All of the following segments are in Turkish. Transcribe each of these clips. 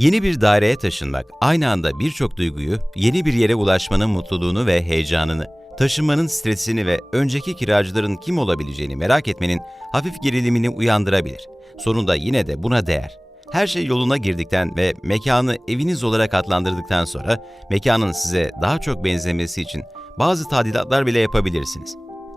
Yeni bir daireye taşınmak, aynı anda birçok duyguyu, yeni bir yere ulaşmanın mutluluğunu ve heyecanını, taşınmanın stresini ve önceki kiracıların kim olabileceğini merak etmenin hafif gerilimini uyandırabilir. Sonunda yine de buna değer. Her şey yoluna girdikten ve mekanı eviniz olarak adlandırdıktan sonra mekanın size daha çok benzemesi için bazı tadilatlar bile yapabilirsiniz.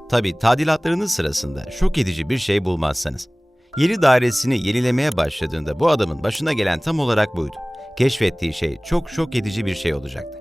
Tabi tadilatlarınız sırasında şok edici bir şey bulmazsanız. Yeni dairesini yenilemeye başladığında bu adamın başına gelen tam olarak buydu. Keşfettiği şey çok şok edici bir şey olacaktı.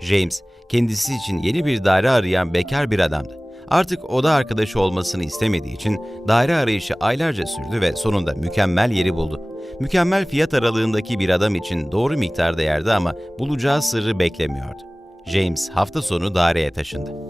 James, kendisi için yeni bir daire arayan bekar bir adamdı. Artık oda arkadaşı olmasını istemediği için daire arayışı aylarca sürdü ve sonunda mükemmel yeri buldu. Mükemmel fiyat aralığındaki bir adam için doğru miktarda yerde ama bulacağı sırrı beklemiyordu. James hafta sonu daireye taşındı.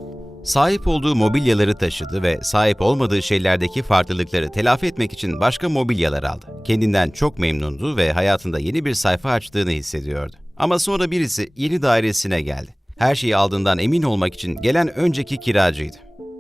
Sahip olduğu mobilyaları taşıdı ve sahip olmadığı şeylerdeki farklılıkları telafi etmek için başka mobilyalar aldı. Kendinden çok memnundu ve hayatında yeni bir sayfa açtığını hissediyordu. Ama sonra birisi yeni dairesine geldi. Her şeyi aldığından emin olmak için gelen önceki kiracıydı.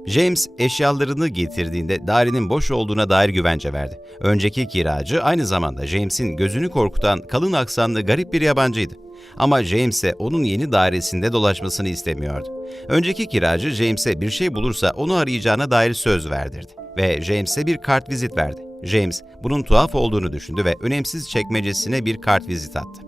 James eşyalarını getirdiğinde dairenin boş olduğuna dair güvence verdi. Önceki kiracı aynı zamanda James'in gözünü korkutan kalın aksanlı garip bir yabancıydı. Ama James ise onun yeni dairesinde dolaşmasını istemiyordu. Önceki kiracı James'e bir şey bulursa onu arayacağına dair söz verdirdi ve James'e bir kart vizit verdi. James bunun tuhaf olduğunu düşündü ve önemsiz çekmecesine bir kart vizit attı.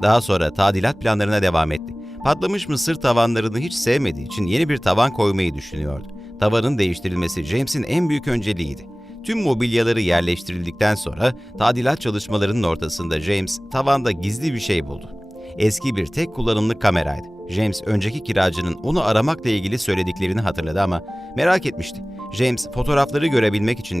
Daha sonra tadilat planlarına devam etti. Patlamış mısır tavanlarını hiç sevmediği için yeni bir tavan koymayı düşünüyordu. Tavanın değiştirilmesi James'in en büyük önceliğiydi. Tüm mobilyaları yerleştirildikten sonra tadilat çalışmalarının ortasında James tavanda gizli bir şey buldu. Eski bir tek kullanımlık kameraydı. James önceki kiracının onu aramakla ilgili söylediklerini hatırladı ama merak etmişti. James fotoğrafları görebilmek için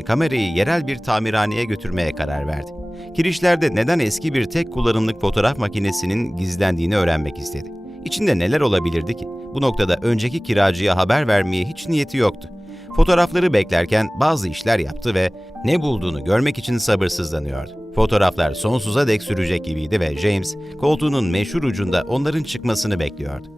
kamerayı yerel bir tamirhaneye götürmeye karar verdi. Kirişlerde neden eski bir tek kullanımlık fotoğraf makinesinin gizlendiğini öğrenmek istedi. İçinde neler olabilirdi ki? Bu noktada önceki kiracıya haber vermeye hiç niyeti yoktu. Fotoğrafları beklerken bazı işler yaptı ve ne bulduğunu görmek için sabırsızlanıyordu. Fotoğraflar sonsuza dek sürecek gibiydi ve James koltuğunun meşhur ucunda onların çıkmasını bekliyordu.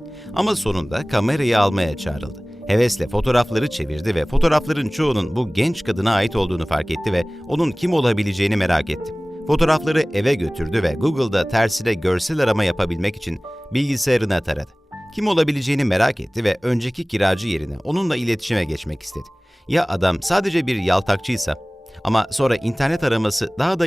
Ama sonunda kamerayı almaya çağrıldı. Hevesle fotoğrafları çevirdi ve fotoğrafların çoğunun bu genç kadına ait olduğunu fark etti ve onun kim olabileceğini merak etti. Fotoğrafları eve götürdü ve Google'da tersine görsel arama yapabilmek için bilgisayarına taradı. Kim olabileceğini merak etti ve önceki kiracı yerine onunla iletişime geçmek istedi. Ya adam sadece bir yaltakçıysa? Ama sonra internet araması daha da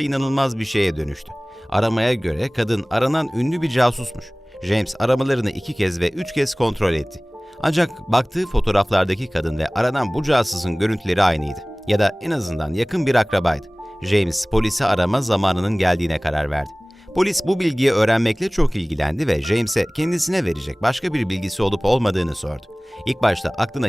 inanılmaz bir şeye dönüştü. Aramaya göre kadın aranan ünlü bir casusmuş. James aramalarını iki kez ve üç kez kontrol etti. Ancak baktığı fotoğraflardaki kadın ve aranan bu casusun görüntüleri aynıydı. Ya da en azından yakın bir akrabaydı. James polisi arama zamanının geldiğine karar verdi. Polis bu bilgiyi öğrenmekle çok ilgilendi ve James'e kendisine verecek başka bir bilgisi olup olmadığını sordu. İlk başta aklına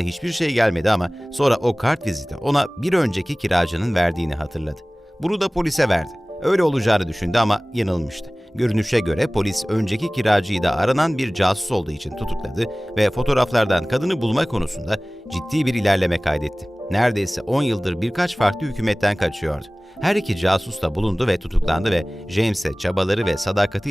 hiçbir şey gelmedi ama sonra o kart viziti ona bir önceki kiracının verdiğini hatırladı. Bunu da polise verdi. Öyle olacağını düşündü ama yanılmıştı. Görünüşe göre polis önceki kiracıyı da aranan bir casus olduğu için tutukladı ve fotoğraflardan kadını bulma konusunda ciddi bir ilerleme kaydetti. Neredeyse 10 yıldır birkaç farklı hükümetten kaçıyordu. Her iki casus da bulundu ve tutuklandı ve James'e çabaları ve sadakati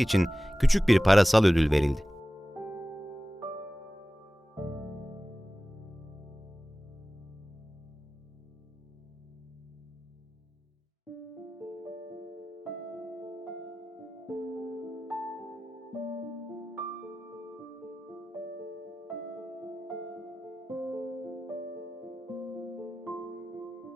için küçük bir parasal ödül verildi.